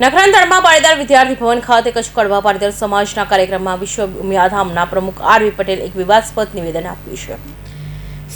નખરાંતળમાં પાટીદાર વિદ્યાર્થી ભવન ખાતે કચ્છ કડવા પાટીદાર સમાજના કાર્યક્રમમાં વિશ્વ ઉમિયાધામના પ્રમુખ આરવી પટેલ એક વિવાદસ્પદ નિવેદન આપ્યું છે.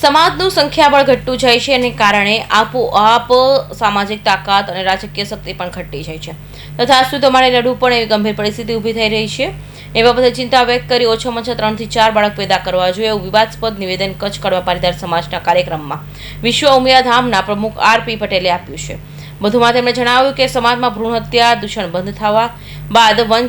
સમાજનું સંખ્યાબળ ઘટતું જાય છે અને કારણે આપોઆપ સામાજિક તાકાત અને રાજકીય શક્તિ પણ ઘટતી જાય છે. તથા શું તમારે લડવું પણ એવી ગંભીર પરિસ્થિતિ ઊભી થઈ રહી છે. એ બાબતે ચિંતા વ્યક્ત કરી ઓછામાં ઓછા ત્રણથી ચાર બાળક પેદા કરવા જોઈએ એવું વિવાદસ્પદ નિવેદન કચ્છ કડવા પાટીદાર સમાજના કાર્યક્રમમાં વિશ્વ ઉમિયાધામના પ્રમુખ આરપી પટેલે આપ્યું છે. વધુમાં તેમણે જણાવ્યું કે સમાજમાં ભ્રૂણ હત્યા, દૂષણ બંધ થવા બાદ વન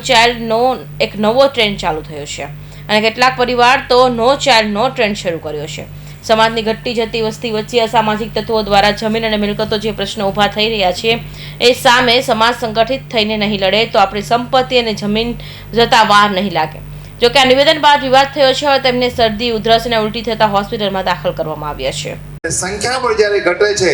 ચાઇલ્ડનો એક નવો ટ્રેન્ડ ચાલુ થયો છે. અને કેટલાક પરિવાર તો નો ચાઇલ્ડનો ટ્રેન્ડ શરૂ કર્યો છે. સમાજની ઘટતી જતી વસ્તી વચ્ચે અસામાજિક તત્વો દ્વારા જમીન અને મિલકતો જે પ્રશ્નો ઊભા થઈ રહ્યા છે, એ સામે સમાજ સંગઠિત થઈને નહીં લડે તો આપણી સંપત્તિ અને જમીન જતા વાર નહીં લાગે. જોકે આ નિવેદન બાદ વિવાદ થયો છે, હવે તેમને શરદી, ઉધરસ અને ઉલટી થતા હોસ્પિટલમાં દાખલ કરવામાં આવ્યા છે. સંખ્યાબળ જ્યારે ઘટે છે,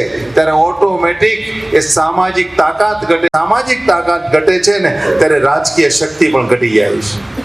ત્યારે ઓટોમેટિક એ સામાજિક તાકાત ઘટે, સામાજિક તાકાત ઘટે છે ને, ત્યારે રાજકીય શક્તિ પણ ઘટી જાય છે.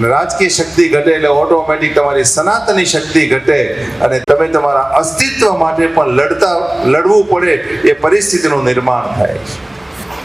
રાજકીય શક્તિ ઘટે એટલે ઓટોમેટિક તમારી સનાતની શક્તિ ઘટે અને તમે તમારા અસ્તિત્વ માટે પણ લડતા, લડવું પડે એ પરિસ્થિતિનું નિર્માણ થાય છે.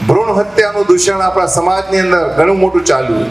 ભ્રૂણ હત્યાનું દૂષણ આપણા સમાજની અંદર ઘણું મોટું ચાલ્યું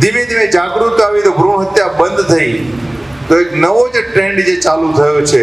ધીમે ધીમે જાગૃત આવી તો ભ્રૂણ હત્યા બંધ થઈ. તો એક નવો જે ટ્રેન્ડ જે ચાલુ થયો છે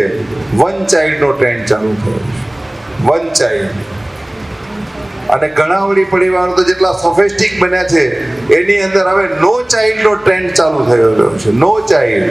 વન ચાઇલ્ડનો ટ્રેન્ડ ચાલુ થયો છે. વન ચાઇલ્ડ અને ઘણા વળી પરિવારો તો જેટલા સોફેસ્ટિક બન્યા છે, એની અંદર હવે નો ચાઇલ્ડનો ટ્રેન્ડ ચાલુ થયેલો છે. નો ચાઇલ્ડ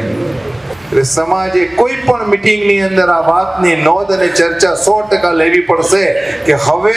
એટલે સમાજે કોઈ પણ મિટિંગની અંદર આ વાતની નોંધ અને ચર્ચા સો ટકા લેવી પડશે કે હવે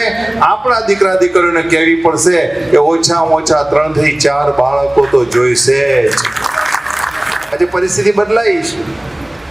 આપણા દીકરા દીકરીઓને કહેવી પડશે કે ઓછામાં ઓછા ત્રણથી ચાર બાળકો તો જોઈશે જ. આજે પરિસ્થિતિ બદલાઈ છે.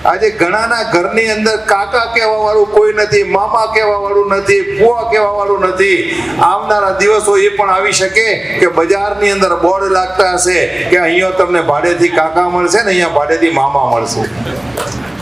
આજે ઘણાના ઘરની અંદર કાકા કહેવા વાળું કોઈ નથી, મામા કહેવા વાળું નથી ફુવા કહેવા વાળું નથી. આવનારા દિવસો એ પણ આવી શકે કે બજારની અંદર બોર્ડ લાગતા હશે કે અહીંયા તમને ભાડેથી કાકા મળશે ને અહીંયા ભાડેથી મામા મળશે.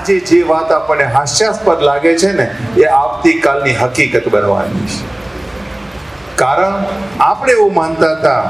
જે જે વાત આપણને હાસ્યાસ્પદ લાગે છે ને, એ આવતીકાલની હકીકત બનવાની છે. કારણ આપણે એવું માનતા હતા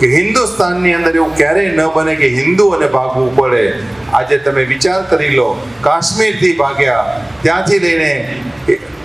કે હિન્દુસ્તાનની અંદર એવું ક્યારેય ન બને કે હિન્દુઓને ભાગવું પડે. આજે તમે વિચાર કરી લો, કાશ્મીરથી ભાગ્યા, ત્યાંથી લઈને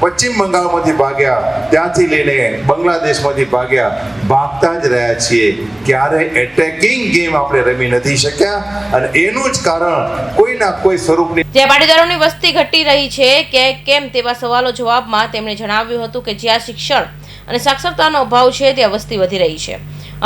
પશ્ચિમ બંગાળમાંથી ભાગ્યા, ત્યાંથી લઈને બાંગ્લાદેશમાંથી ભાગ્યા, ભાગતા જ રહ્યા છીએ. ક્યારે એટેકિંગ ગેમ આપણે રમી નથી શક્યા અને એનું જ કારણ કોઈના કોઈ સ્વરૂપની જે પાટીદારોની વસ્તી ઘટી રહી છે કે કેમ તેવા સવાલો જવાબમાં તેમણે જણાવ્યું હતું કે જ્યાં શિક્ષણ અને સાક્ષરતાનો અભાવ છે, ત્યાં વસ્તી વધી રહી છે.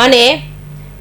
અને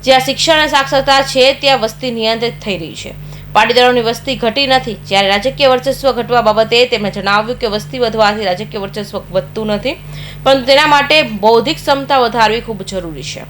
જ્યાં શિક્ષણ અને સાક્ષરતા છે, ત્યાં વસ્તી નિયંત્રિત થઈ રહી છે. પાટીદારોની વસ્તી ઘટી નથી. જ્યારે રાજકીય વર્ચસ્વ ઘટવા બાબતે તેમણે જણાવ્યું કે વસ્તી વધવાથી રાજકીય વર્ચસ્વ વધતું નથી, પરંતુ તેના માટે બૌદ્ધિક ક્ષમતા વધારવી ખૂબ જરૂરી છે.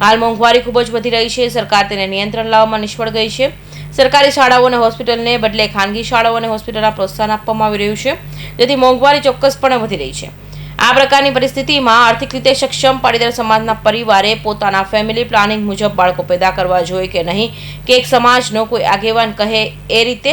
હાલ મોંઘવારી ખૂબ જ વધી રહી છે. સરકાર તેને નિયંત્રણ લાવવામાં નિષ્ફળ ગઈ છે. સરકારી શાળાઓ અને હોસ્પિટલને બદલે ખાનગી શાળાઓ અને હોસ્પિટલના પ્રોત્સાહન આપવામાં આવી રહ્યું છે. જેથી મોંઘવારી ચોક્કસપણે વધી રહી છે. આ પ્રકારની પરિસ્થિતિમાં આર્થિક રીતે સક્ષમ પાટીદાર સમાજના પરિવારે પોતાના ફેમિલી પ્લાનિંગ મુજબ બાળકો પેદા કરવા જોઈએ કે નહીં? કે એક સમાજનો કોઈ આગેવાન કહે એ રીતે?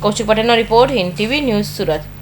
કૌશિક પટેલનો report Hind TV news Surat.